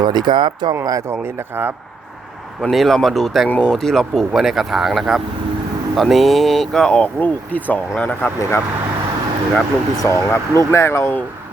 สวัสดีครับจ้องนายทองลิ้นนะครับ วันนี้เรามาดูแตงโมที่เราปลูกไว้ในกระถางนะครับ ตอนนี้ก็ออกลูกที่สองแล้วนะครับนี่ครับนี่ครับลูกที่สองครับ ลูกแรกเรา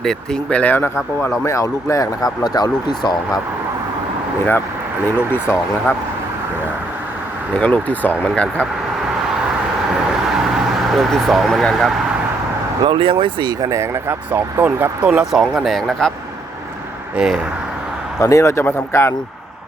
เด็ดทิ้งไปแล้วนะครับ เพราะว่าเราไม่เอาลูกแรกนะครับ เราจะเอาลูกที่สองครับนี่ครับ อันนี้ลูกที่สองนะครับนี่ก็ลูกที่สองเหมือนกันครับลูกที่สองเหมือนกันครับ เราเลี้ยงไว้สี่แขนงนะครับสองต้นครับ ต้นละสองแขนงนะครับนี่ ตอนนี้เราจะมาทำการ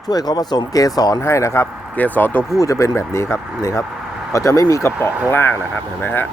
ช่วยเขาผสมเกสรให้นะครับ เกสรตัวผู้จะเป็นแบบนี้ครับนี่ครับเขาจะไม่มีกระเปาะข้างล่างนะครับเห็นไหมฮะ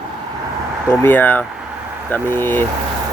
ตัวเมียจะมี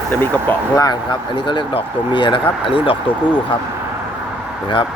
จะมีกระเปาะข้างล่างครับ อันนี้เขาเรียกดอกตัวเมียนะครับ อันนี้ดอกตัวผู้ครับนะครับ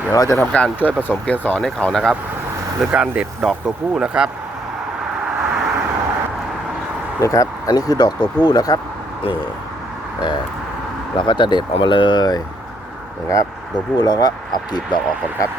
เดี๋ยวเราจะทำการช่วยผสมเกสรให้เขานะครับโดยการเด็ดดอกตัวผู้นะครับนี่ครับ อันนี้คือดอกตัวผู้นะครับนี่เราก็จะเด็ดออกมาเลย นะครับตัวผู้เราก็เอากลีบดอกออกก่อนครับ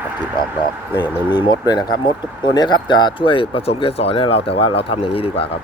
เอากลีบออกดอกนี่มันมีมดด้วยนะครับ มดตัวนี้ครับจะช่วยผสมเกสรให้เราแต่ว่าเราทำอย่างนี้ดีกว่าครับ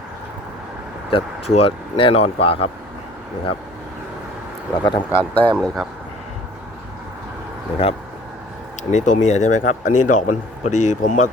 จะชัวร์แน่นอนกว่าครับนี่ครับ เราก็ทำการแต้มเลยครับนี่ครับอันนี้ตัวเมียใช่ไหมครับ อันนี้ดอกมันพอดีผมมา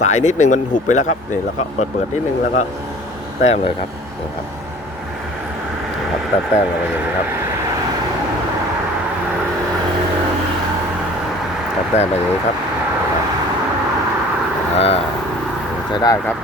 สายนิดนึงมันหุบไปแล้วครับนี่แล้วก็เปิดเปิดนิดนึงแล้วก็แต้มเลยครับนี่ครับนี่ครับแต้มแต้มอะไรอย่างนี้ครับ ครับแต้มไปอย่างนี้ครับอ่าใช้ได้ครับ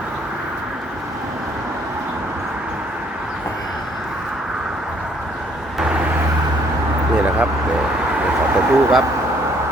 นี่นะครับขอตัวผู้ครับ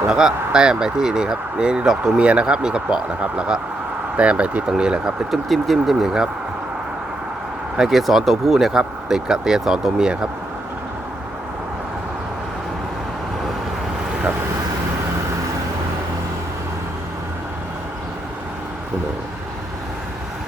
แล้วก็แต้มไปที่นี่ครับนี่ดอกตัวเมียนะครับมีกระเป๋อนะครับ แล้วก็แต้มไปที่ตรงนี้เลยครับเป็นจิ้มจิ้มจิ้มจิ้มอย่างครับให้เกสรตัวผู้เนี่ยครับติดกับเกสรตัวเมียครับ นี่เลย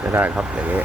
จะได้ครับอย่างนี้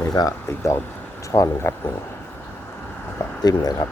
นี่ก็อีกดอกช่อหนึ่งครับนี่ก็จิ้มเลยครับ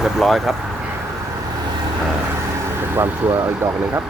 เรียบร้อยครับเป็นความชัวร์เออีกดอกหนึ่งครับ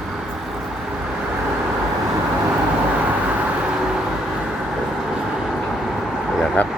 นี่นะครับ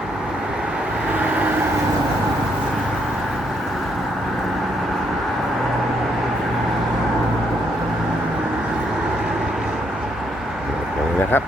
อย่างนี้นะครับ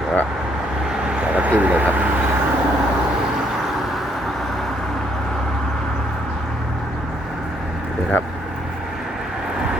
แล้วก็แล้วกินเลยครับนี่ครับ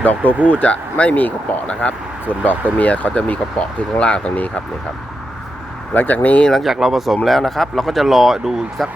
ดอกตัวผู้จะไม่มีกระเป๋อนะครับ ส่วนดอกตัวเมียเขาจะมีกระเป๋อที่ข้างล่างตรงนี้ครับนี่ครับ หลังจากนี้หลังจากเราผสมแล้วนะครับ เราก็จะรอดูอีกสัก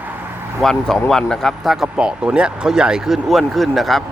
วันสองวันนะครับ ถ้ากระเป๋อตัวเนี้ยเขาใหญ่ขึ้นอ้วนขึ้นนะครับ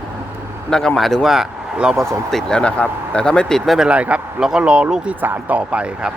นั่นก็หมายถึงว่า เราผสมติดแล้วนะครับ แต่ถ้าไม่ติดไม่เป็นไรครับ เราก็รอลูกที่ 3 ต่อไปครับ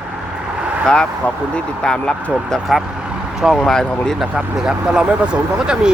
ครับ ขอบคุณที่ติดตามรับชมนะครับ ช่องไมล์ทองลิศนะครับนี่ครับถ้าเราไม่ผสมเขาก็จะมี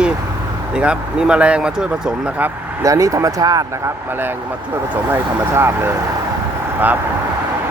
นี่ครับมีแมลงมาช่วยผสมนะครับเนี่ยนนี้ธรรมชาตินะครับแมลงมาช่วยผสมให้ธรรมชาติเลยครับ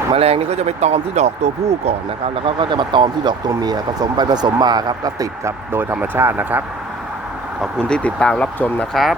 แมลงนี่ก็จะไปตอมที่ดอกตัวผู้ก่อนนะครับ แล้วก็ก็จะมาตอมที่ดอกตัวเมียผสมไปผสมมาครับ ก็ติดครับโดยธรรมชาตินะครับ ขอบคุณที่ติดตามรับชมนะครับ